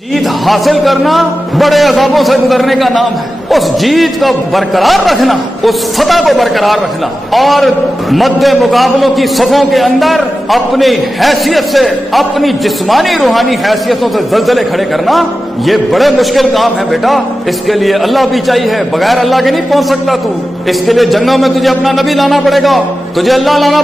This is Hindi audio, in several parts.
जीत हासिल करना बड़े अजाबों से गुजरने का नाम है। उस जीत को बरकरार रखना, उस फतह को बरकरार रखना और मद्दे मुकाबलों की सफों के अंदर अपनी हैसियत से, अपनी जिस्मानी रूहानी हैसियतों से जलजले खड़े करना, ये बड़े मुश्किल काम है बेटा। इसके लिए अल्लाह भी चाहिए, बगैर अल्लाह के नहीं पहुँच सकता तू। इसके लिए जंगों में तुझे अपना नबी लाना पड़ेगा, तुझे अल्लाह लाना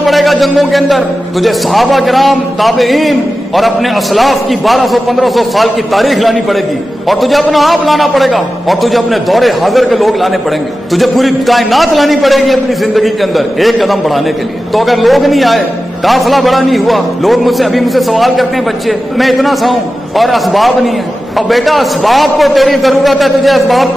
पड़ेगा जंगों के अंदर। तुझे सहाबा कराम ताबेईन और अपने असलाफ की 1200-1500 साल की तारीख लानी पड़ेगी। और तुझे अपना आप लाना पड़ेगा। और तुझे अपने दौरे हाजिर के लोग लाने पड़ेंगे। तुझे पूरी कायनात लानी पड़ेगी अपनी ज़िंदगी के अंदर, एक कदम बढ़ाने के लिए। तो अगर लोग नहीं आए, काफला बड़ा नहीं हुआ। लोग मुझसे, अभी मुझसे सवाल करते हैं बच्चे, मैं इतना सा हूँ और असबाब नहीं है। और बेटा, असबाब को तेरी ज़रूरत है, तुझे असबाब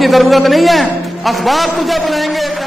की ज़रूरत नहीं है। असबाब तुझे बुलाएँगे।